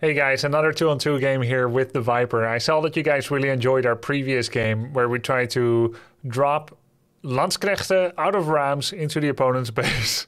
Hey guys, another two on two game here with the Viper. I saw that you guys really enjoyed our previous game where we tried to drop Landsknechten out of rams into the opponent's base.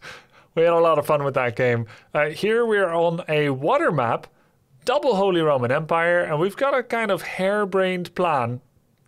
we had a lot of fun with that game. Uh, here we're on a water map, double Holy Roman Empire, and we've got a kind of harebrained plan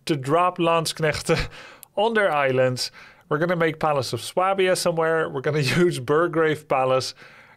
to drop Landsknechten on their islands. We're going to make Palace of Swabia somewhere. We're going to use Burgrave Palace,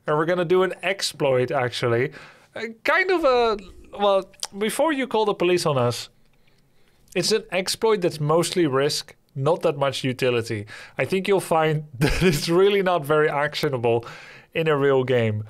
and we're going to do an exploit actually. Kind of a well, before you call the police on us, it's an exploit that's mostly risk, not that much utility. I think you'll find that it's really not very actionable in a real game.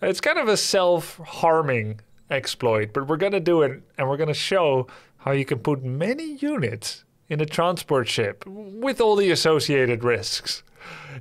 It's kind of a self harming exploit, but we're going to do it and we're going to show how you can put many units in a transport ship with all the associated risks.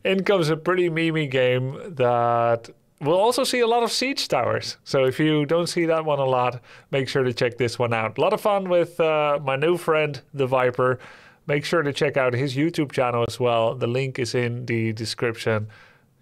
In comes a pretty memey game that we'll also see a lot of siege towers. So if you don't see that one a lot, make sure to check this one out. A lot of fun with uh, my new friend, the Viper. Make sure to check out his YouTube channel as well. The link is in the description.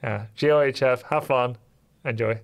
Yeah, GOHF, have fun, enjoy.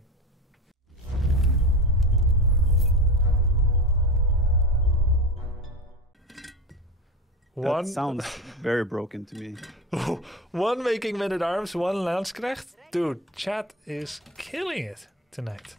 That sounds very broken to me. one making men at arms, one Landsknecht. Dude, chat is killing it tonight.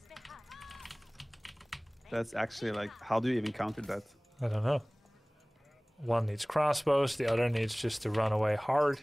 That's actually like, how do you even counter that? I don't know. One needs crossbows, the other needs just to run away hard.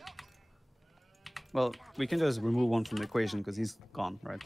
Well, we can just remove one from the equation because he's gone, right?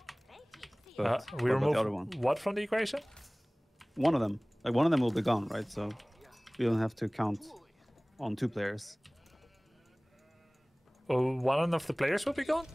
But Uh, we remove the other one. what from the equation? One of them, like one of them will be gone, right? So we don't have to count on two players. Oh, one of the players will be gone?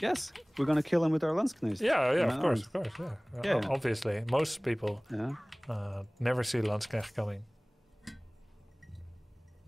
Yes, we're gonna kill him with our Landsknecht. Yeah, yeah, of course, arm. of course, yeah. Yeah. Obviously, most people Yeah, uh, never see Landsknecht coming.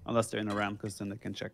unless they're in a ram, because then they can check.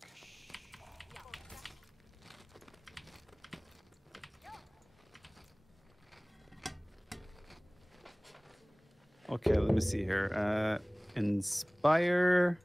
Okay, let me see here. Uh, inspire.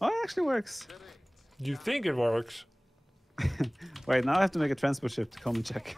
Oh, it actually works. You think it works? Wait, now I have to make a transport ship to come and check.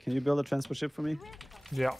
Can you build a transport ship for me? Yeah.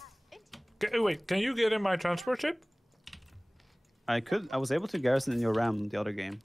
Ca- wait, can you get in my transport ship? I could. I was able to garrison in your ram the other game.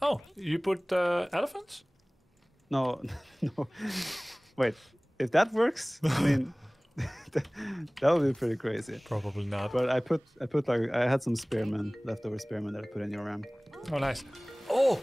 Oh, you put uh, elephants? No, no. Wait, if that works, I mean, that would be pretty crazy. Probably not. But I put, I put like, I had some spearmen, leftover spearmen that I put in your ram. Oh, nice. Oh,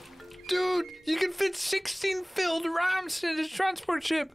dude, you can fit 16 filled rams in this transport ship.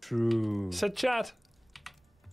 True. Said chat.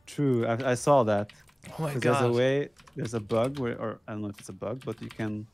True. I, I saw that. Oh my 'Cause god. there's a way, there's a bug where, or I don't know if it's a bug, but you can.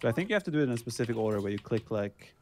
But I think you have to do it in a specific order where you click like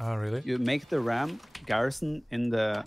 Oh, really? you make the ram garrison in the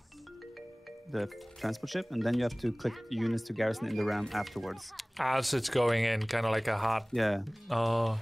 the transport ship, and then you have to click units to garrison in the ram afterwards. As it's going in, kind of like a hot. Yeah. Oh,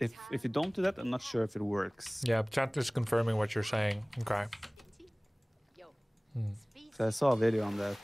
If if you don't do that, I'm not sure if it works. yeah. Chat is confirming what you're saying. Okay. So I saw a video on that.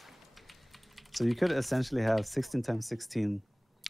So you could essentially have 16 times 16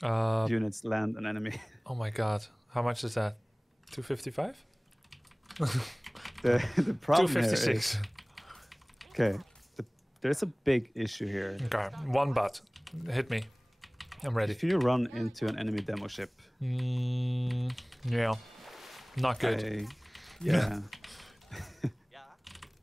Uh, units land an enemy. oh my god. How much is that? 255? the the problem here is 256. okay. The, there's a big issue here. Okay. One butt. Hit me. I'm ready. If you run into an enemy demo ship, Mm, yeah. Not good. I- yeah. you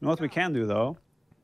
know what we can do though?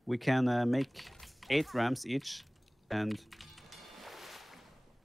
We can uh, make eight rams each, and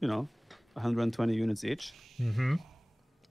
you know, 120 units each, Mm-hmm.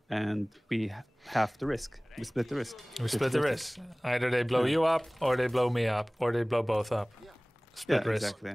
and we ha- half the risk. We split the risk. We split the risk. Either they blow Yeah. you up, or they blow me up, or they blow both up. Split Yeah, exactly.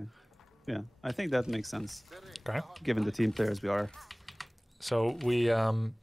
Yeah, I think that makes sense Okay. given the team players we are. So we um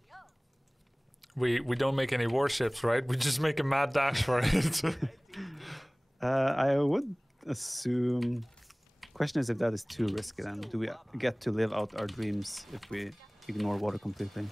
we we don't make any warships, right? We just make a mad dash for it. Uh, I would assume. Question is if that is too risky. Then do we get to live out our dreams if we ignore water completely?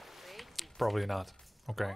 Probably not. Okay.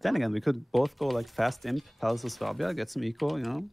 Then again, we could both go like fast imp, Palace of Swabia, get some eco, you know.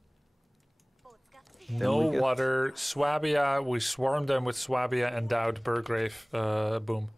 No water. Swabia. We swarmed them with Swabia and Dowd Burgrave. Uh, boom.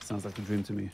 Sounds like a dream to me.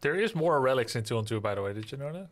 There is more relics in 2 on 2, by the way. Did you know that?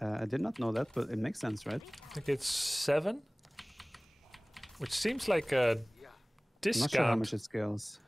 Uh, I did not know that, but it makes sense, right? I think it's 7. Which seems like a I'm not sure how much it scales.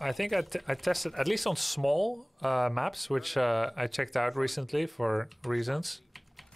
I think I, t- I tested at least on small uh, maps, which uh, I checked out recently for reasons.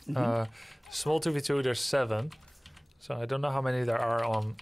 Mm-hmm. Uh, small 2v2, there's seven. So I don't know how many there are on.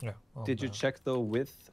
Yeah. on, Did you check though with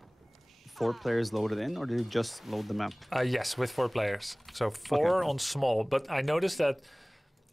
four players loaded in, or did you just load the map? Uh, yes, with four players. So four Okay. on small. But I noticed that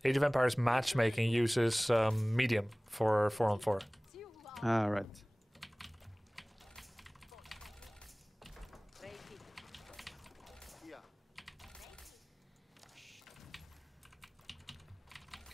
Age of Empires matchmaking uses um, medium for four on four. Ah, right.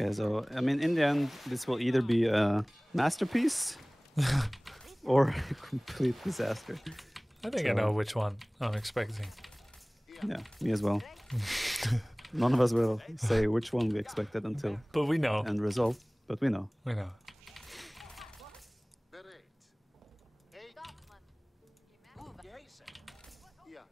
Okay, so I mean, in the end, this will either be a masterpiece or a complete disaster. I think I know which one I'm expecting. Yeah, me as well. None of us will say which one we expected until But we know. end result, but we know. We know.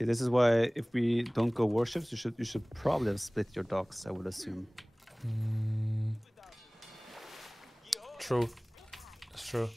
See, this is why if we don't go warships, you should you should probably have split your docks. I would assume. Hmm. True. That's true.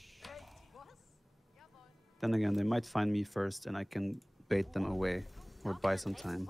Then again, they might find me first, and I can bait them away or buy some time.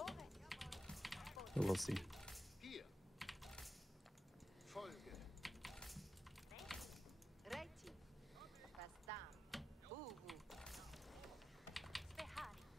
But we'll see.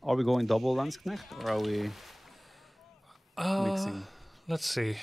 Are we going double Landsknecht or are we Uh, mixing? Let's see.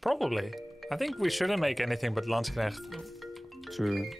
Probably. I think we shouldn't make anything but Landsknecht. True.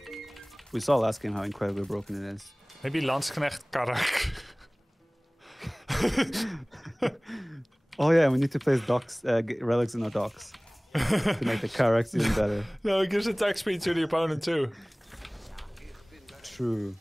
We saw last game how incredibly broken it is. Maybe Landsknecht Carrack. Oh yeah, we need to place docks, uh, relics in our docks to make the characters even better. no, it gives attack speed to the opponent too. True.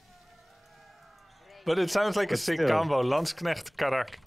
But it sounds like a sick still. combo. Landsknecht Carrack.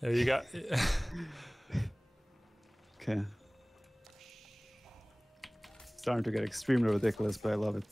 There you got. Okay. Starting to get extremely ridiculous, but I love it.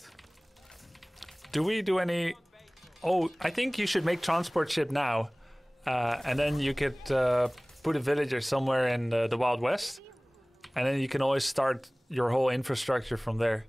Do we do any? Oh, I think you should make transport ship now, uh, and then you could uh, put a villager somewhere in the, the Wild West, and then you can always start your whole infrastructure from there.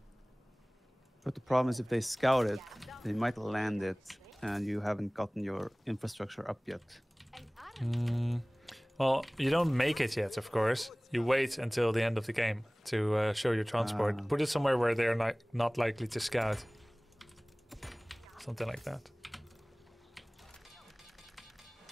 But the problem is if they scout it, they might land it, and you haven't gotten your infrastructure up yet. Well, you don't make it yet, of course. You wait until the end of the game to uh, show your transport. Ah. Put it somewhere where they're not, not likely to scout. Something like that.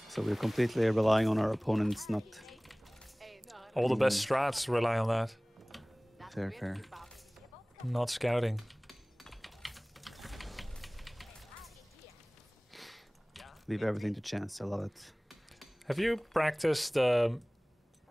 So we're completely relying on our opponents, not All the best strats rely on that, fair, fair. not scouting. Leave everything to chance. I love it. Have you practiced um,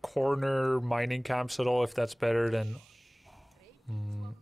corner mining camps at all? If that's better than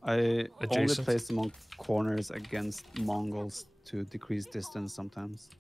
I only place them on corners against Mongols to decrease distance sometimes.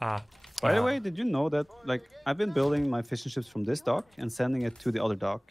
ah. By the way, did you know that like I've been building my fishing ships from this dock and sending it to the other dock?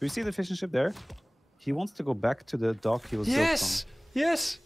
Do you see the fishing ship there? He wants to go back to the dock he was Yes, built yes. from.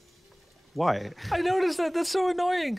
Why? I noticed that. That's so annoying.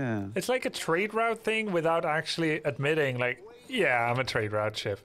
Yeah. It's like a trade route thing without actually admitting, like, yeah, I'm a trade route ship.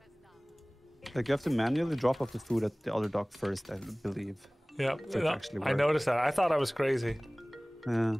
Like you have to manually drop off the food at the other dock first, I believe. Yeah, no, actually I noticed that. I thought I was crazy. Yeah.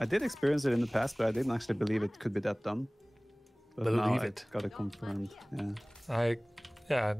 I did experience it in the past, but I didn't actually believe it could be that dumb. But Believe it. Got it confirmed. Yeah. I, yeah,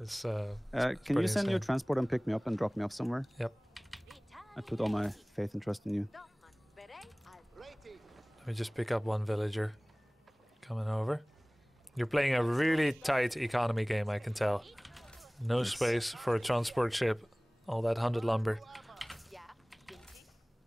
it's. Uh, Uh, it's can you send your insane. transport and pick me up and drop me off somewhere? Yep. I put all my faith and trust in you. Let me just pick up one villager coming over. You're playing a really tight economy game, I can tell. No Yes. space for a transport ship. All that hunted lumber.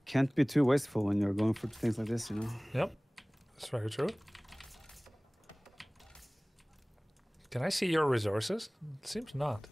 Can't be too wasteful when you're going for things like this, you know. Yep, that's very true. Can I see your resources? Seems not.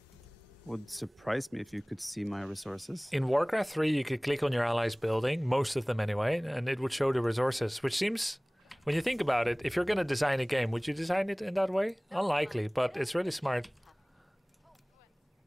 Would surprise me if you could see my resources. In Warcraft 3, you could click on your allies' building, most of them anyway, and it would show the resources, which seems, when you think about it, if you're going to design a game, would you design it in that way? Unlikely, but it's really smart.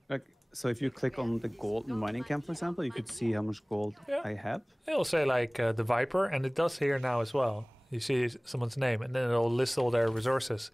Like, so if you click on the gold mining camp, for example, you could see how much gold Yeah. I have. It'll say like uh, the Viper, and it does here now as well. You see someone's name, and then it'll list all their resources.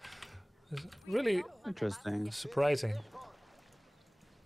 It's really Interesting. surprising.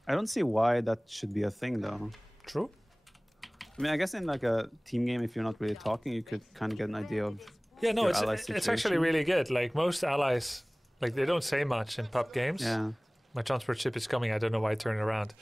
I don't see why that should be a thing, though. True. I mean, I guess in like a team game, if you're not really talking, you could kind of get an idea of. Yeah, no, it's it's actually really good. Like most allies, like they don't say much in pub games. Yeah. My transport ship is coming. I don't know why I turned around.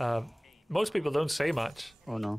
Um, most people don't say much, Oh no,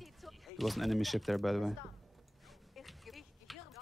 there was an enemy ship there, by the way.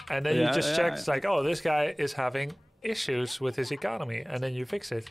and then Yeah, you just yeah, check. yeah. It's like, oh, this guy is having issues with his economy, and then you fix it.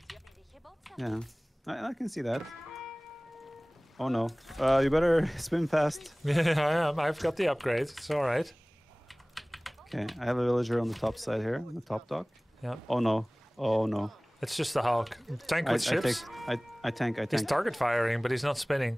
Yeah, I, I can see that. Oh no, uh, you better swim fast. Yeah, I am. I've got the upgrade. It's all right. Okay, I have a villager on the top side here, on the top dock. Yeah, Oh no, oh no. it's just the Hulk tank I, I with take, ships. I, I tank, I tank. He's tank. target firing, but he's not spinning.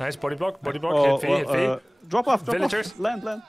Nice body block. Body block. Oh, hit V. well, hit V. uh, drop off, drop Villagers. off. Land, land,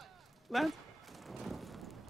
land.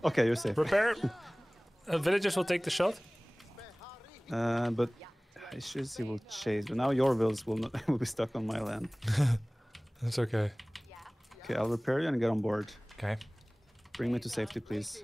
Okay, you're safe. Repair. uh, villagers will take the shot. Uh, but I should see will chase. But now your vills will not will be stuck on my land. That's okay. Okay, I'll repair you and get on board. Okay. Bring me to safety, please.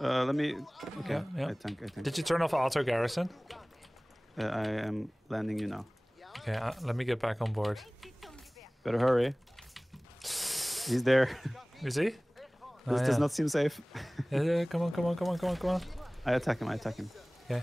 Uh, let me. Okay, Yeah, yeah. I think. I think. Did you turn off auto garrison? Uh, I am landing you now. Okay, uh, let me get back on board. Better hurry. He's there. Is he? Oh, this yeah. does not seem safe. Yeah, yeah, come on, come on, come on, come on, come on. I attack him. I attack him. Okay.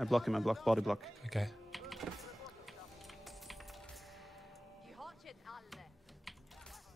I block him. I block body block. Okay.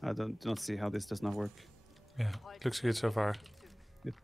I don't do not see how this does not work. Yeah, looks good so far. Yep.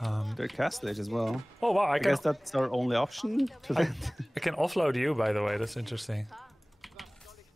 Um, They're castle age as well. oh wow, I I guess that's our only option to land. I can offload you by the way. That's interesting.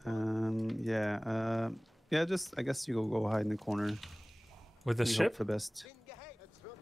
Um, yeah. Uh, yeah. Just I guess you go go hide in the corner. With the hope ship. for the best.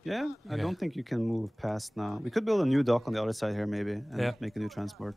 Yeah, I Okay. don't think you can move past now. We could build a new dock on the other side here, maybe, and Yeah. make a new transport.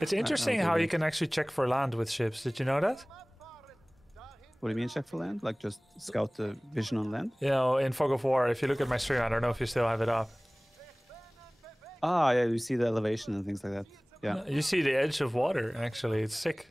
It's interesting how you can actually check for land with ships. Did you know that? What do you mean check for land? Like just scout the vision on land? You know, in Fog of War, if you look at my stream, I don't know if you still have it up. Ah, yeah, you see the elevation and things like that. Yeah. You see the edge of water. Actually, it's sick.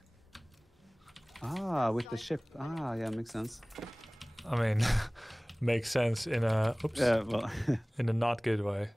Ah, with the ship. Ah, yeah, makes sense. I mean, makes sense in a oops, Yeah, well, in a not good way.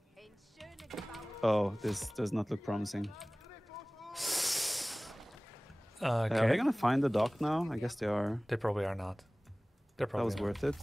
oh, this does not look promising. Uh, Uh, okay. are they gonna find the dock now? I guess they are. They probably are not. They're probably. That was not. worth it.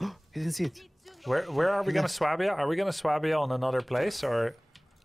he didn't see it. Where where are we gonna Swabia? Are we gonna Swabia on another place or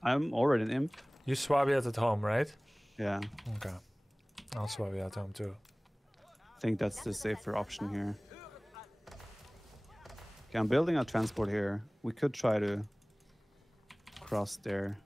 I'm already an imp. You Swabia at home, right? Yeah, Okay. I'll Swabia at home too. I think that's the safer option here. Okay, I'm building a transport here. We could try to cross there.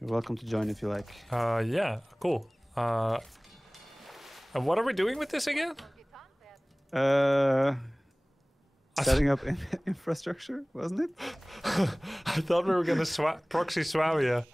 You're welcome to join if you like. Uh, yeah, cool. Uh, and what are we doing with this again? Uh, setting up in infrastructure, wasn't it? I thought we were gonna swa- proxy Swabia.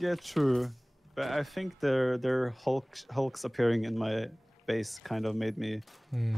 Yeah, true. But I think their their Hulk Hulks appearing in my base kind of made me Hmm,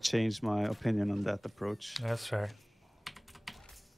change my opinion on that approach. that's fair.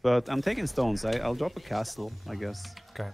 But I'm taking stones. I, I'll drop a castle, I guess. Okay.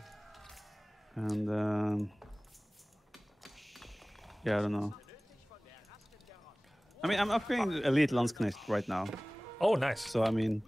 And um, yeah, I don't know. I mean, I'm upgrading Elite Landsknecht right now. Oh, nice. So I mean,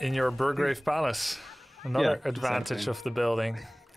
In your Burgrave Palace. Another Yeah, advantage exactly. of the building.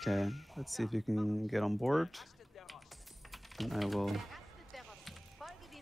okay, let's see if you can get on board. And I will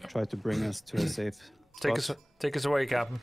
try to bring us to a safe Take spot. us, take us away, Captain.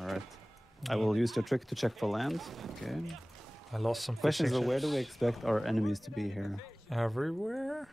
All right. I will use your trick to check for land. Okay. I lost some Question is, where do we expect our enemies to be here? everywhere.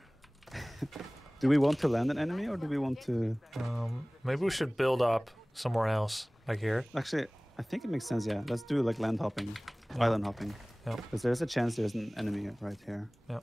do we want to land an enemy or do we want to? Um, maybe we should build up somewhere else, like here. Actually, I think it makes sense. Yeah, let's do like land hopping, yeah. island hopping. Yeah. Because there's a chance there's an enemy right here. Yeah.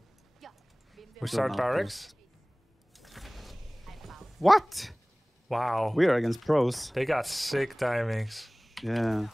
We start barracks. What? Wow. We are against pros. They got sick timings. Yeah.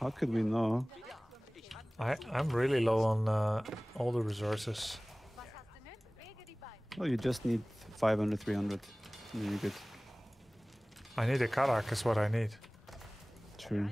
How could we know? I, I'm really low on uh, all the resources. Was hast du nötig? Wege die Beine. Well, you just need 500, 300. And then you're good. I need a carrack is what I need. True.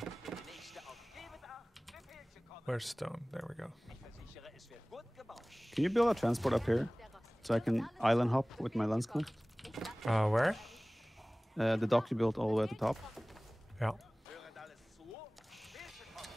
Where's stone? There we go. Can you build a transport up here? So I can island hop with my Landsknecht? Uh, where? Uh, the dock you built all the way at the top. Yeah.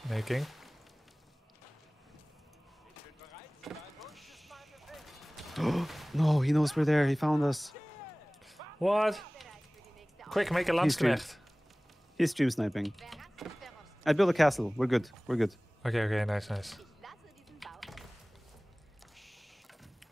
Making. No, he knows we're there. He found us. What? Bereit für die nächste Quick, make a. Landsknecht. He's stream sniping. Wer hat der Rost? I built a castle. We're good. We're good. Okay, okay, nice, nice. Ich lasse diesen Bau.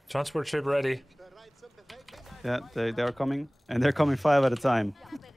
Transport ship ready. Bereit zum Befehl hinein. Yeah, they, they are coming. And they're coming five at a time. Ja, bereit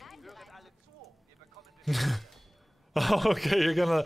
sein. Oh, okay, you're gonna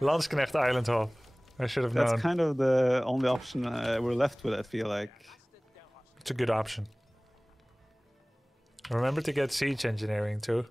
Landsknecht Island hop. I should have That's known. kind of the only option uh, we're left with, I feel like. It's a good option. Remember to get siege engineering too.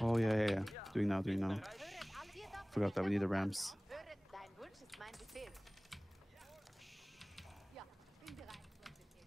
Oh, yeah, yeah, yeah. Doing now, doing now. Höret alle, ihr darf Forgot that we need the rams. Höret, dein Wunsch ist mein Befehl. Ja, bin bereit für einen Befehl.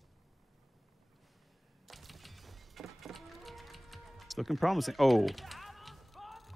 It's looking promising. Oh,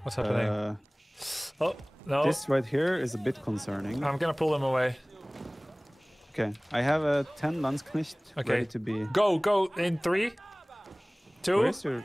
What's happening? uh, oh no! this right here is a bit concerning. I'm gonna pull them away. Okay, I have a 10 Landsknecht Okay. ready to be. Go, go in three, two. Your.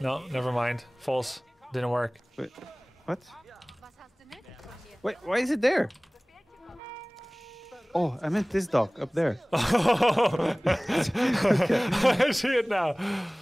No, never mind. False. Didn't work. Wait, what? Was hast du nötig von mir? Wait, why is it there? Oh, I meant this dog up there. I see it now.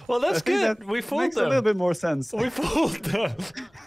Well, that's I good. that we fooled makes a little bit more sense. We fooled them.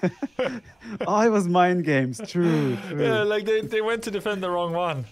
oh, it was mind games. True. true. Yeah, like they, they went to defend the wrong one.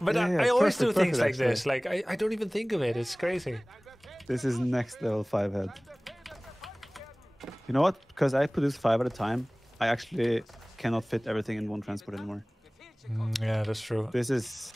But Yeah, I, I always do perfect, things perfect, like this. Like I, I don't even think of it. It's crazy. This is next level five head. You know what? Because I produce five at a time, I actually cannot fit everything in one transport anymore. Mm, yeah, that's true. This is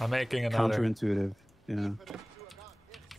I'm making another. counterintuitive. Yeah.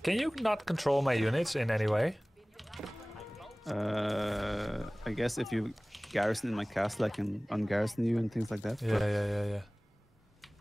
Can you not control my units in any way? Uh, I guess if you garrison in my castle, I can ungarrison you and things like that. Yeah, yeah, yeah, yeah.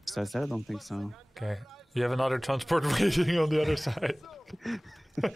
Besides that, I don't think so. Okay. You have another transport waiting on the other side.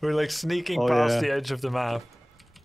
We're like sneaking Oh, past yeah. the edge of the map.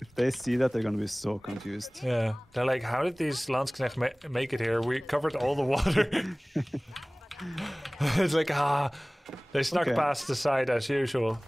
If they see that, they're gonna be so confused. Yeah. They're like, how did these Landsknecht ma- make it here? We covered all the water. it's like, ah, they snuck Okay. past the side as usual.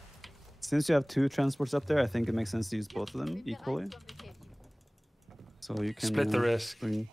Since you have two transports up there, I think it makes sense to use both of them equally. So you can Split the uh, risk. Bring,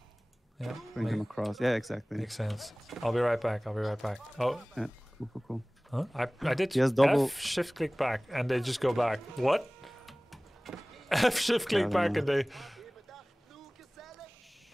Yeah. bring make- them across. Yeah, exactly. Makes sense. I'll be right back. I'll be right back. Oh, Yeah, cool, cool, cool. huh? I, I did has double- F shift click back and they just go back. What? F shift click don't back know. and they.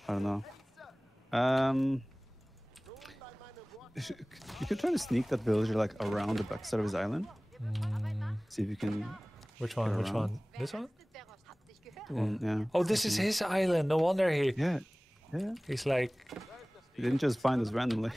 I don't know. Um, bei meinem Wort. sh- you could try to sneak that villager like around the backside of his island. See if you can. Which one? Which one? This one? Der Rost hat dich gehört. One, yeah. Oh, this is his island. No wonder he Yeah, yeah. he's like. He didn't just find us randomly.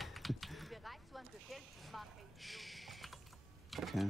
Bereit zu einem Befehl? Mach ich. okay.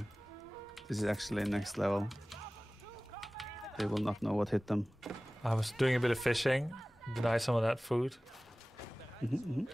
This is actually next level. They will not know what hit them. I was doing a bit of fishing. Deny some of that food. Mhm, mhm.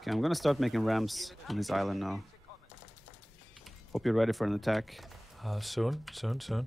Okay, I'm gonna start making ramps on this island now. Hope you're ready for an attack. Uh, soon, soon, soon.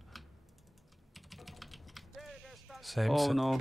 Same. Oh no,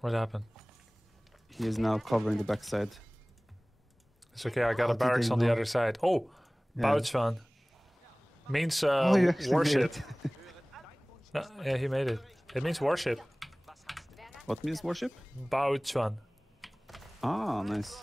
What happened? he is now covering the backside. It's okay. I got How a barracks on the other side. Oh, Yeah. Baochuan. Means uh, Oh, you actually made warship. No, yeah, he made it. It means warship. What means warship? Chuan. Ah, nice.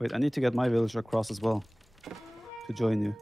Wait, I need to get my villager across as well to join you.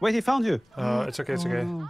Wait, he found you. Uh, it's okay. It's okay. Oh,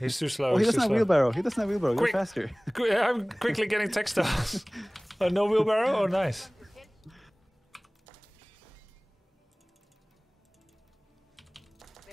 He's too slow. Oh, he doesn't have slow. wheelbarrow. He doesn't have wheelbarrow. Quick. You're faster. Qu- I'm quickly getting textiles. uh, no wheelbarrow? Oh, nice.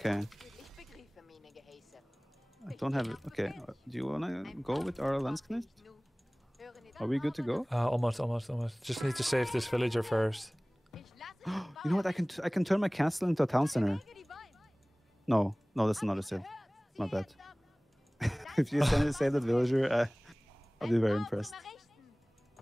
Okay. Ich begreife meine Geheiße. I don't have it. Okay. Do you wanna go with our Landsknecht? Nu. Are we good to go? Uh, almost, almost, almost. Just need to save this villager first. Ich lasse dich You know what? I can t- I can turn my castle into a town center. Wege die Beine. No, no, that's another civ. Hört, Not bad. if you send me to save that villager, uh, I'll be very impressed.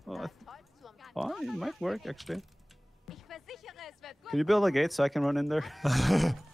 Oh, oh, it might work actually. Ich versichere, es wird gut. Can you build a gate so I can run in there?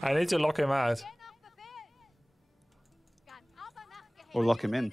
I need to lock him out. Gern auf Befehl. Kann aber nachgehängt. or lock him in?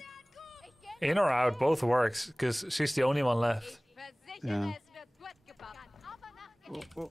In or out, both works, because she's the only one left. versichere, Ja. es wird gut gebaut. Kann aber Oh, oh.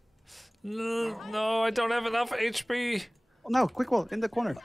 No, no, I don't have enough HP. Oh, no, quick wall in the corner.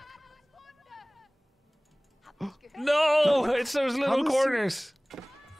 No, it's those little does corners.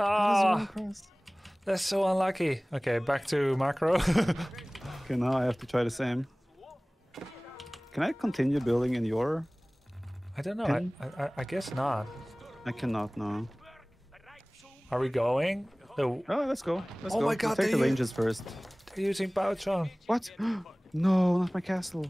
Ah, that's so unlucky. Okay, back to macro. Okay, now I have to try the same. Can I continue building in your? I don't know. I, I, I guess not. I cannot now. Are we going? No, Oh, let's go. Let's Oh go. my We'll God, take the ranges first. they're using Baochuan. What? no, not my castle.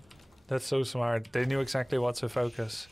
That's so smart. They knew exactly what to focus.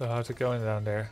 So how's it going down there?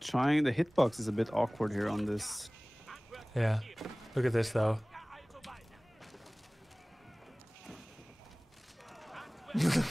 Trying the hitbox is a bit awkward here on this. Yeah. Look at this though. I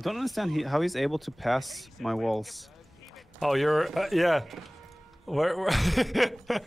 don't understand he, how he's able to pass my walls. Oh, you're uh, yeah. Where? where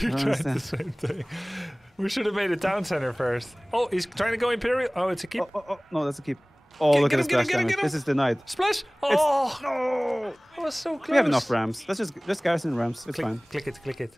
you're trying the same thing. We should have made a town center first. Oh, he's trying to go imperial. Oh, it's a keep. Oh, oh, oh, no, that's a keep. Oh, Get- look get at him, him, splash damage. This is denied. Splash! Oh, No! that was so close. We have enough ramps. Let's just just garrison ramps. It's Click, fine. click it, click it.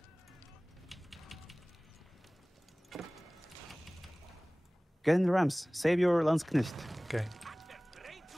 Get in the ramps. Save your Landsknecht. Okay.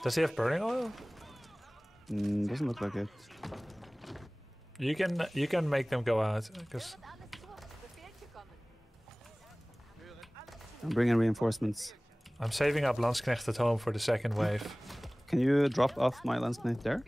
Does he have burning oil? Mm, doesn't look like it. You can you can make them go out because Wird alles zu. Befehlchen kommen. I'm bringing reinforcements. I'm saving up Landsknecht at home for the second wave. Can you drop off my Landsknecht there?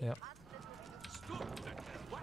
Yeah.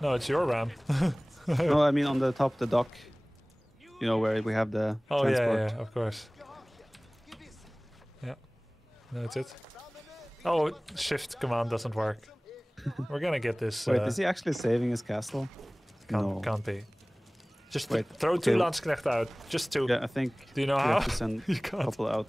No, it's your ram. no, I mean on the top of the dock. You know where we have the Oh yeah, transport. yeah, of course. Yeah, noted. Oh, shift command doesn't work. We're gonna get this. Wait, uh, is he actually saving his castle? can't, no. can't be. Just Wait, throw two okay. Out. Just two. Yeah, I think Do you know how? to send You can't. couple out.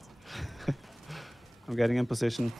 I'm getting in position.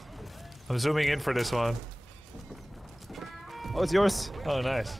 I'm zooming in for this one. Oh, it's yours. Oh, nice.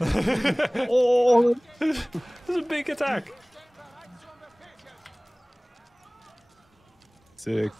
Oh! This is a big attack. Sick.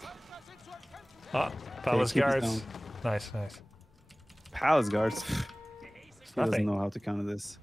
Ah, palace this guards. Nice, nice. Palace guards. he doesn't know how to counter this.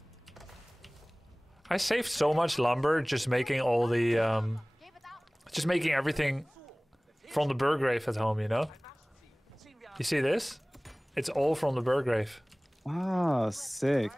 I saved so much lumber just making all the um, just making everything from the Burgrave at home. You know. You see this? It's all from the Burgrave. Ah, sick.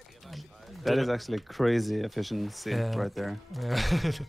That is actually crazy efficiency Yeah. right there. Yeah.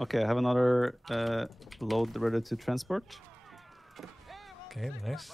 Okay, I have another uh, load ready to transport. okay, nice.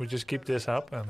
We just keep this up and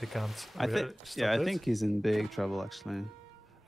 they can't. I think. Yeah, I think he's in big trouble actually.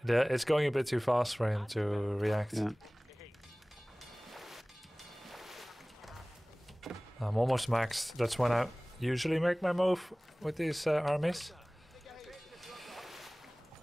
The- it's going a bit too fast for him to react. Yeah. I'm almost maxed. That's when I usually make my move with these uh, armies.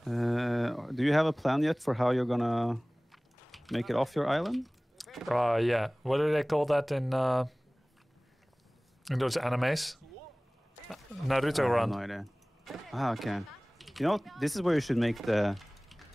Uh, do you have a plan yet for how you're gonna make it off your island? Uh, yeah. What do they call that in uh, in those animes? Naruto I have run. no idea. Ah, okay. You know, this is where you should make the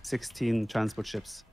16 transport ships.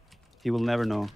He will never know.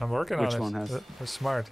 I'm working Which on it. one has- Th- That's smart.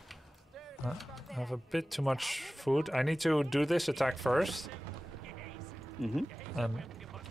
Uh, I have a bit too much food. I need to do this attack first. Mm -hmm. And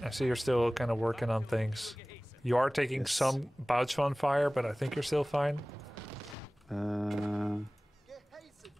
I see you're still kind of working on things. You are taking Yes. some bouts on fire, but I think you're still fine. Uh,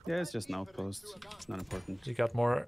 yeah, it's just an outpost. It's not important. You got more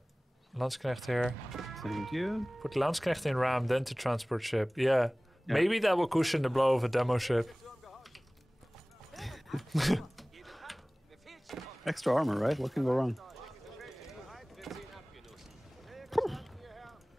Landsknecht here. Thank you. Put Landsknecht in ram, then to transport ship. Yeah. Yeah. Maybe that will cushion the blow of a demo ship. Extra armor, right? What can go wrong?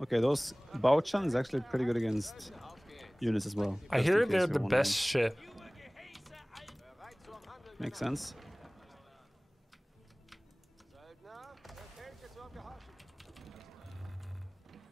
Okay, those Baochuan is actually pretty good against units as well. I hear they're the best ship. Makes sense.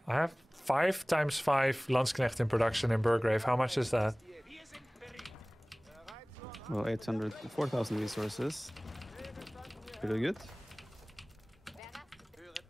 I have five times five Landsknecht in production in Burgrave. How much is that? Well, 800, 4,000 resources. Pretty good.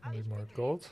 I need more gold.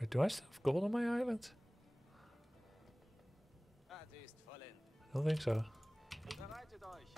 Wait, do I still have gold on my island? Die ist vollend. I don't think so.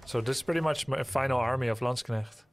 So this is pretty much my final army of Landsknecht.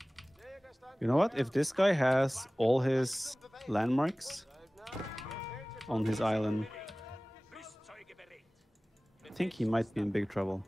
You know what? If this guy has all his landmarks Söldner, befehlt ihr on his island, I think he might be in big trouble.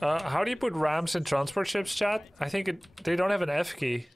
Uh, how do you put rams in transport ships, chat? I think it, they don't have an F key.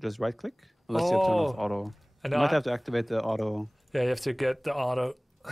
Just right click, unless you turn off Oh. auto. And You might I- have to activate the auto. Yeah, you have to get the auto.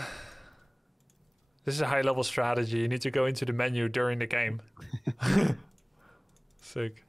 This is a high level strategy. You need to go into the menu during the game. Sick.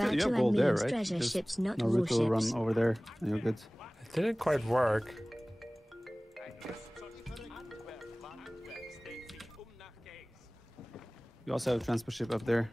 Der You, tun? still, you have Battle gold there, means right? treasure Just ships, not Naruto run over there, and you're good. It didn't quite work. Ein Rüstzeug. Antwerp war Antwerp. Stellt sich nach Gehäuse. You also have a transport ship up there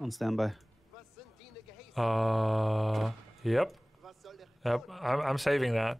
on standby. Was sind deine Gehäuse? Uh, yep, Was soll der yep. I'm, I'm saving that.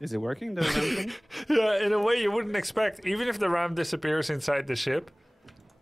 Is it working? Yeah, in a way you wouldn't expect. Even if the ram disappears inside the ship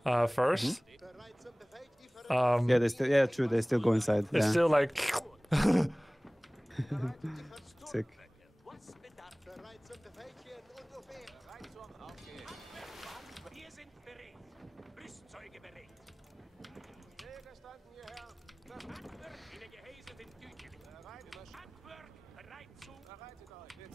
uh, 1st Bereit zum Befehl. Die Ver um, yeah, they still. Yeah, true. They still go inside. it's yeah, still like.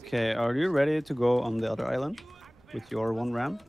Okay, are you ready to go on the other island with your one ram?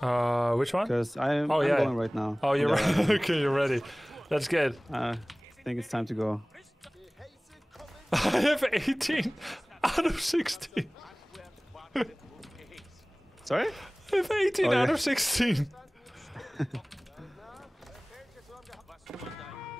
Uh, which one? Because I'm, Oh, I'm yeah. going right now. Oh, you're right. okay, you're ready. That's good. Uh, I think it's time to go. I have 18 out of 16. Sorry? I have 18 Oh, out yeah. of 16.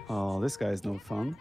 Oh, this guy is no fun.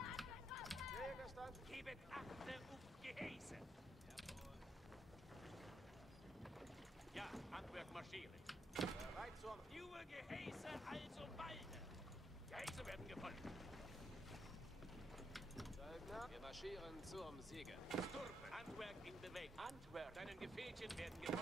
Sieger. Sturm, Handwerk in Bewegung. Handwerk, deinen Gefählchen werden gefolgt.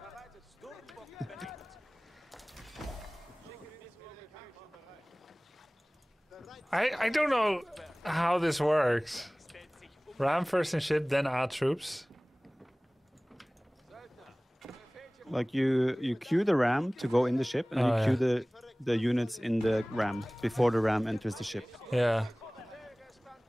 Bereitet. Sturmbock bereit. I, I don't know how this works. Stellt sich. Ram first in ship, then A troops. Like you, you queue the ram to go in the ship, and Oh, you yeah. queue the the units in the ram before the ram enters the ship. Yeah.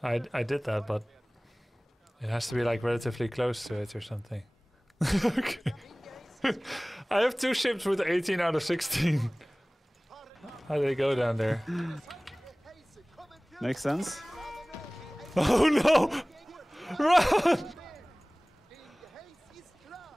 I, I did that, but it has to be like relatively close to it or something. okay. I have two ships with 18 out of 16. How do they go down there? Makes sense. Oh no! Run! den Gehäuse ist klar.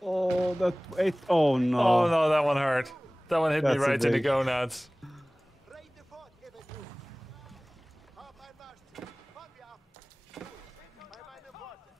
Oh, that eight oh no. Oh no, that one hurt. That one hit me That's a right in the gonads.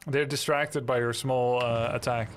They're distracted by your small uh, attack.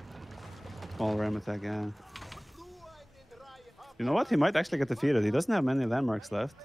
Small ram attack. Yeah. Ruhe in den Reihen. Hab You know what? He might actually get defeated. He doesn't have many landmarks left.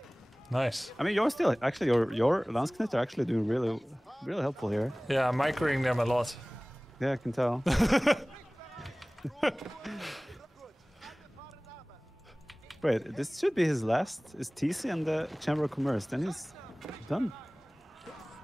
Nice. I mean, you're still actually your your Landsknecht are actually doing really, really helpful here. Yeah, I'm microing them a lot. Yeah, I can tell. gut. Alle fahren aber. Wait, this should be his last. Is TC and the Chamber of Commerce? Then he's done.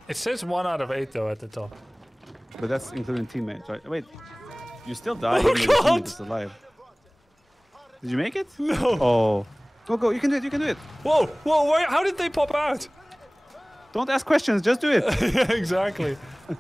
It says one out of eight though at the top. But that's including teammates, right? Wait, you still die Oh, even though the God! teammate is alive. Did you make it? No. Oh, Go, go, you can do it, you can do it. Whoa, whoa, where, how did they pop out? Don't ask questions, just do it. yeah, exactly.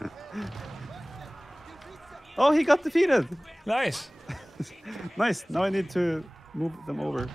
oh, he got defeated. Nice. Nice. Now I need to move them over.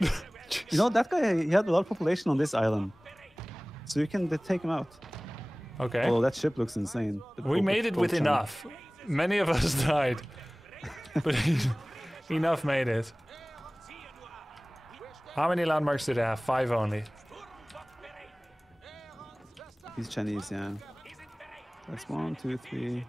you know, that guy, he had a lot of population on this island. So you can take him out. Okay. Oh, that ship looks insane. We made it with Baochuan. enough. Many of us died. but enough made it. How many landmarks do they have? Five only. He's Chinese, yeah. That's one, two, three.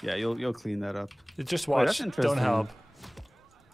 Yeah, you'll you'll clean that up. Just Oh, watch. Don't help.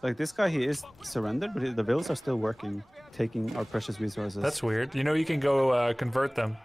Like this guy, he is surrendered, but the villas are still working, taking our precious resources. That's weird. You know you can go uh, convert them.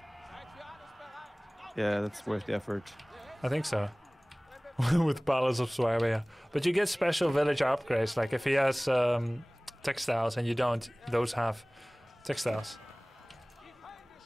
Yeah, that's worth the effort. I think so. With Palace of Swabia. But you get special village upgrades. Like if he has um, textiles and you don't, those have textiles.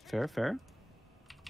Fair, fair.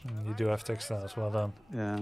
Mm, You do have textiles. Well done. Yeah.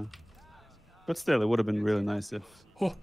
But still, it would have been really nice if Oh,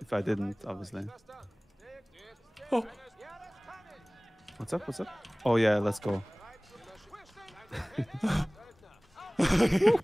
if I didn't, obviously. oh. What's up? What's up? Oh yeah, let's go.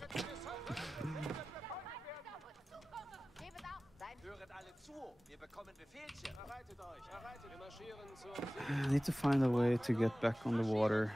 Gebet auf, sein Höret alle zu. Wir bekommen Befehlchen. Bereitet euch, bereitet. Wir marschieren zur I need to find a way to get back on the water.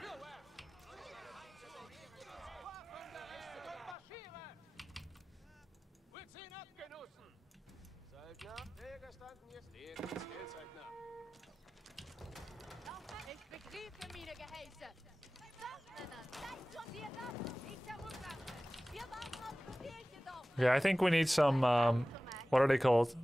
Yeah, I think we need some. Um, what are they called?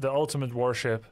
The ultimate warship.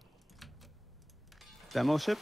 Demo ship?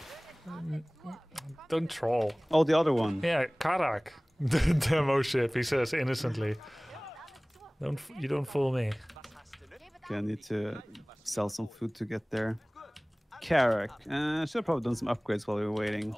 Don't troll. Oh, the other one. Yeah, Carrack. The demo ship. He says innocently. Don't f- you don't fool me. Okay, I need to sell some food to get there. Carrack. Uh, should have probably done some upgrades while we were waiting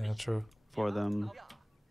Yeah, true. for them.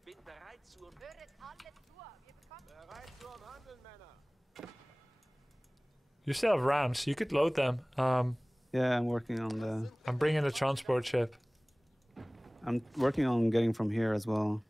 Bin bereit zur Höret alle zu. Wir bekommen Bereit zum Handeln, Männer. You still have rams. You could load them. Um, Yeah, I'm working on the. I'm bringing the transport ship. I'm working on getting from here as well.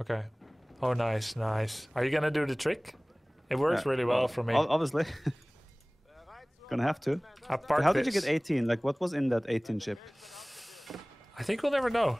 Okay. Oh, nice, nice. Are you gonna do the trick? It works Yeah, really well for me. Obviously, gonna have to. I But parked how did you get 18? Like, what was in that 18 ship? I think we'll never know.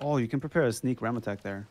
Oh, you can prepare a sneak ram attack there.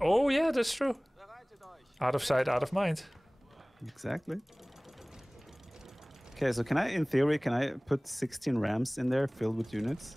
Oh yeah, that's true. Out of sight, out of mind. Exactly. Okay, so can I, in theory, can I put 16 rams in there filled with units?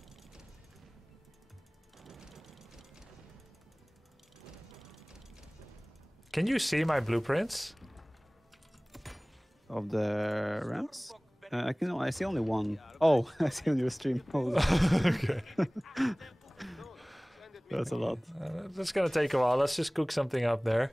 Can you see my blueprints? Of the rams? Uh, I can. I see only one. Oh, I see on your stream. Okay. that's a lot. Uh, that's gonna take a while. Let's just cook something up there.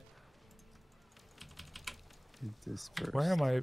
Where am I?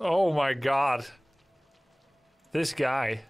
Oh my god. This guy.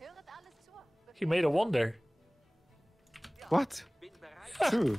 Höret alles zu. He made a wonder. What? True.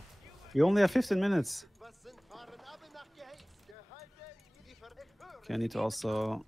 We only have 15 minutes. Was sind fahren ab nach Geheiß? Gehalte, die Ver ich höre. Okay, I need to also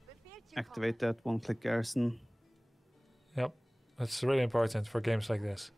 activate that one-click garrison. Yep. That's really important for games like this.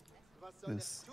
Yes.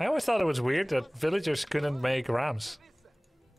I always thought it was weird that villagers couldn't make rams.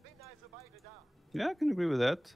Bin also beide da. Yeah, I can agree with that.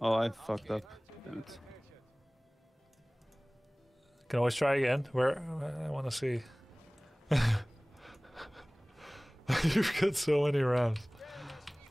Oh, I fucked up. Damn it. Can always try again. Where I want to see. You've got so many rams.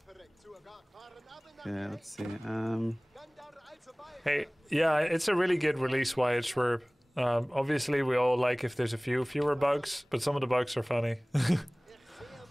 Verreckt zur Gar. Fahren ab nach Yeah, let's see. Um, Gandar also beide. Hey, yeah, it's a really good release. Why it's for. Um, obviously, we all like if there's a few fewer bugs, but some of the bugs are funny. Ich sehe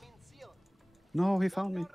min Ziel. no, he found me.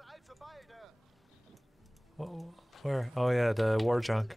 Where? Oh yeah, the war junk.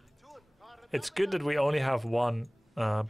It's good that we only have one um,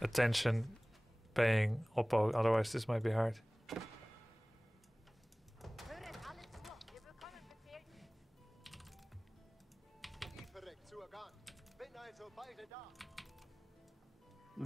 attention paying Oppo. Otherwise, this might be hard.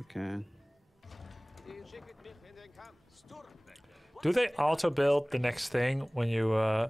Okay. Ihr schicket mich in den Kampf. Sturmwelle. Do they auto build the next thing when you uh,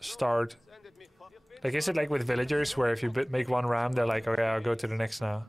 start? Sendet mich fort. Ich bin Like, is it like with villagers where if you make one ram, they're like, okay, I'll go to the next now?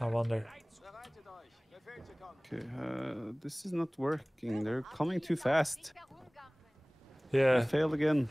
I- wonder. bereitet euch. Befehl zu kommen. Okay. Uh, this is not working. They're coming too fast. Herumgammeln. I Yeah, failed again.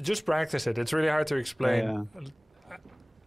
just practice it. It's really hard to explain. Yeah.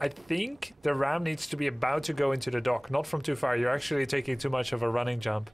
I think the ram needs to be about to go into the dock, not from too far. You're actually taking too much of a running jump.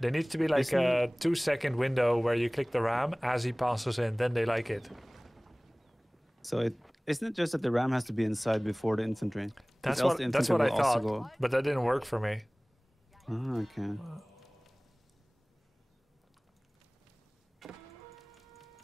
There needs to be like Isn't- a two second window where you click the ram as he passes in, then they like it. So it isn't it just that the ram has to be inside before the infantry? That's what the that's what I infantry will also thought, go- but that didn't work for me. Ah, okay.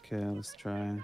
Okay, let's try.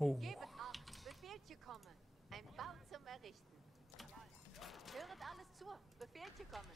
Ooh. Gebet acht, Befehlchen kommen. Ein Bau zum Errichten. Höret alles zu, Befehlchen kommen.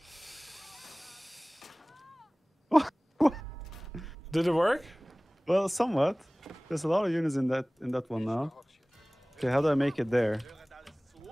Did it work? Well, somewhat. There's a lot of units in that in that one now. Okay, how do I make it there?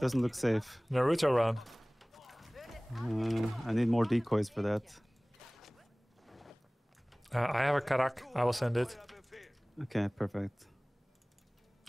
Doesn't look safe. Naruto run. Uh, I need more decoys for that. Uh, I have a carrack. I will send it. Okay, perfect.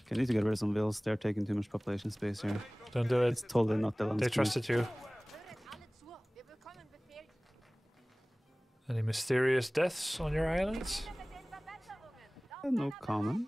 Okay, I need to get rid of some vills. They're taking too much population space here. Don't do it. It's totally not the They trusted you. Höret alle zu, wir bekommen Befehlchen. Any mysterious deaths on your islands? Mit den Verbesserungen. Uh, No comment.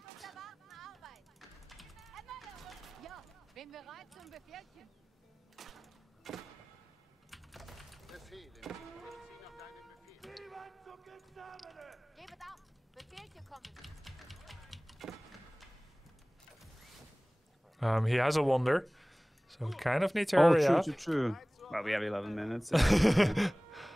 Um, he has a wonder, so we kind of need to Oh, hurry true, up. true, true. Well, we have 11 minutes.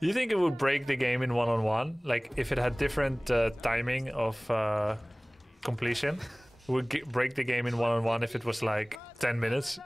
You think it would break the game in one on one? Like if it had different uh, timing of uh, completion, it would g- break the game in one on one if it was like 10 minutes.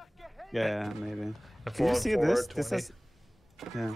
yeah, maybe. And Can you see four, this? This 20. has. Yeah,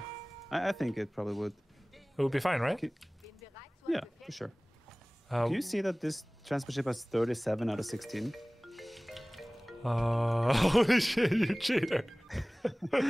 I, I think it probably would. It would be fine, right? Can- Bin bereit zu Yeah, for sure. Uh, Do you see that this transport ship has 37 out of 16? Uh, holy shit, you cheater.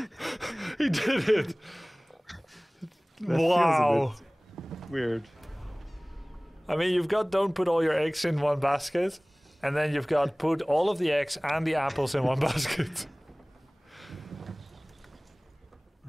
he did it. That wow. Weird. I mean, you've got don't put all your eggs in one basket, and then you've got put all of the eggs and the apples in one basket.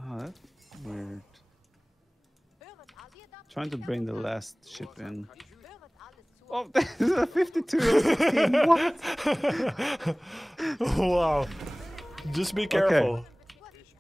Oh, that's weird. Höret alle da, Trying to bring the last ship in. Höret alles zu. Oh, this is a 52 out of What? wow. Just be careful. Okay.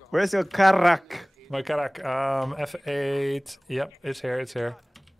Where's your carrack? My carrack, um, F8. Yep, it's here, it's here.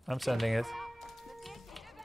I'm sending it.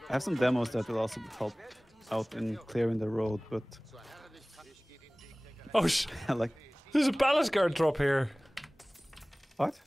I have some demos that will also help out in clearing the road, but Oh, sh- like. there's a palace guard drop here. What?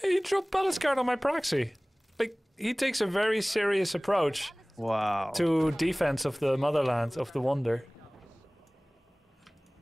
He dropped palace guard on my proxy. Like, he takes a very serious approach Wow. to defense of the motherland of the wonder.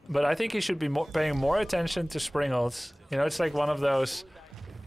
But I think he should be more, paying more attention to Springles. You know, it's like one of those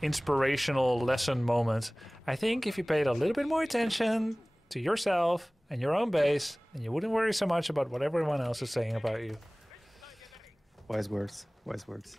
inspirational lesson moments. I think if you paid a little bit more attention to yourself and your own base, then you wouldn't worry so much about what everyone else is saying about you. Wise words. Wise words.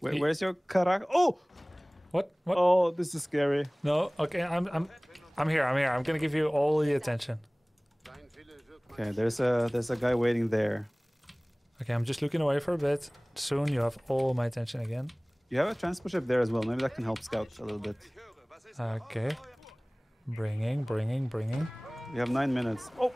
Where, where's your carrack? Oh! What? What? Oh, this is scary. No. Okay, I'm I'm I'm here. I'm here. I'm gonna give you all the attention. Dein Wille wird mein Okay, there's a there's a guy waiting there. Okay, I'm just looking away for a bit. Soon you have all my attention again. You have a transport ship there as well. Maybe that can help scout a little bit. Okay. Bringing, bringing, bringing. You have nine minutes. Oh,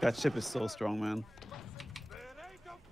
that ship is so strong, man.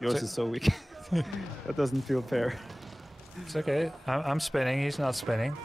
Yours So- is so weak. that doesn't feel fair. It's okay. I'm, I'm spinning. He's not spinning.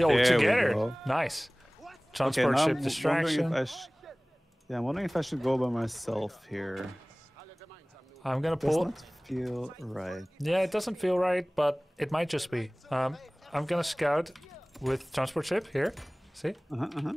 Yo, There together. Nice. Transport now ship I'm distraction. wondering if I sh- yeah, I'm wondering if I should go by myself here. I'm gonna Does pull. not feel right. Yeah, it doesn't feel right, but it might just be. Um, I'm gonna scout with transport ship here. See, Uh huh. Uh huh.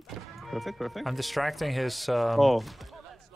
Perfect. Perfect. I'm distracting his. Um, oh,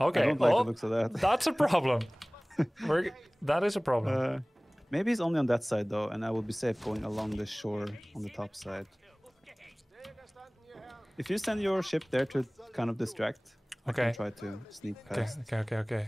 okay. I don't like oh, the looks of that. that's a problem. We're, that is a problem. Uh, maybe he's only on that side though, and I will be safe going along the shore on the top side. If you send your ship there to kind of distract, I can Okay. try to sneak Okay, past. okay, okay, okay.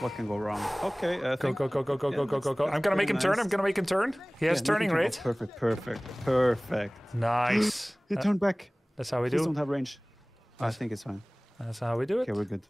What can go wrong? Okay. I Go, think- go, go, go, go, yeah, go, go, go, go. I'm gonna make him turn. I'm gonna make him turn. He has make turning rate. Perfect, perfect, perfect. Nice. He Uh, turned back. That's how we Please do. don't have range. I think it's fine. That's how we do it. Okay, we're good.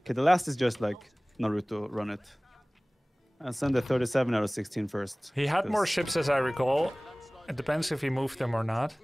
Okay, the last is just like Naruto run it. And send the 37 out of 16 first. He had more ships, as I recall. It depends if he moved them or not.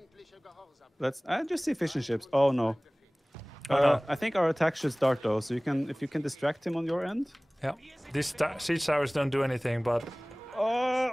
Let's. I just see fishing ships. Oh no. Oh, Uh, no. I think our attack should start though, so you can if you can distract him on your end. Yeah. These ta- siege towers don't do anything, but Oh,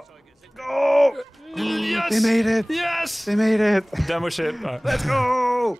go! yes, They made it. yes, They made it. demo ship. Uh, Let's go!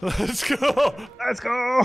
let's go. Let's go!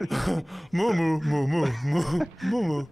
Moo moo moo moo moo moo moo.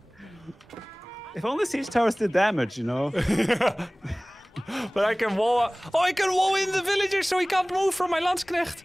If only siege towers did damage, you know. But I can wall. Oh, I can wall in the villager, so he can't move from my Landsknecht.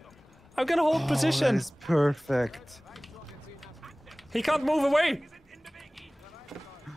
I'm gonna hold Oh, position. that is perfect. He can't move away.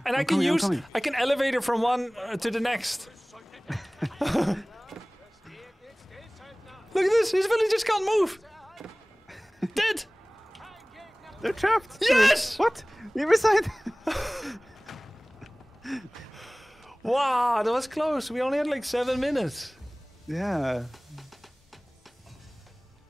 And I can coming, use. I can elevate it from one uh, to the next. Look at this. His villagers can't move. Dead. They're trapped. Yes! What? He resigned. Wow, that was close. We only had like seven minutes. yeah.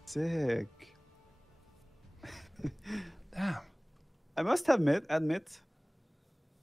Sick. Damn. I must admit, admit,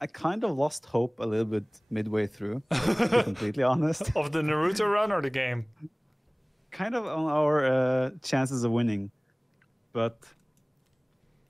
I kind of lost hope a little bit midway through. to be completely honest, Of the Naruto run or the game? kind of on our uh, chances of winning, but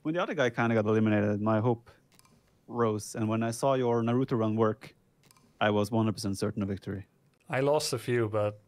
when the other guy kind of got eliminated, my hope rose. And when I saw your Naruto run work, I was 100% certain of victory. I lost a few, but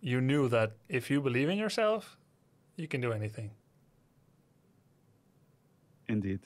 you knew that if you believe in yourself, you can do anything. Indeed.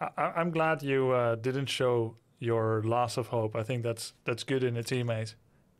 I, I'm glad you uh, didn't show your loss of hope. I think that's that's good in a teammate.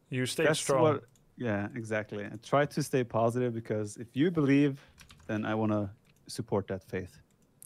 You stay That's strong. what. Yeah, exactly. Try to stay positive because if you believe, then I want to support that faith.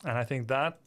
And I think that,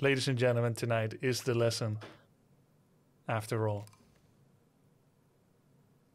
ladies and gentlemen, tonight is the lesson. After all,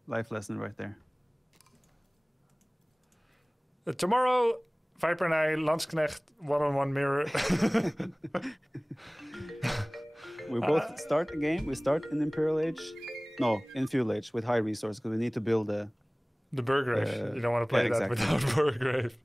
Life lesson right there. Uh, tomorrow, Viper and I, Landsknecht, one-on-one mirror. We both start a game. We start in Imperial Age. No, in Feudal Age with high resource because we need to build a. the Burgrave. Uh, you don't want to play yeah, that exactly. without Burgrave.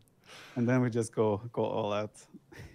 And then we just go go all out.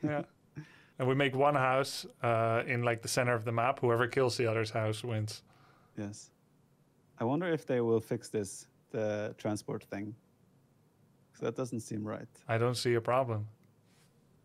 yeah. And we make one house uh, in like the center of the map. Whoever kills the other's house wins. Yes. I wonder if they will fix this, the transport thing. 'Cause that doesn't seem right. I don't see a problem.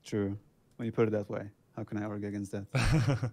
True. When you put it that way, how can I argue against that?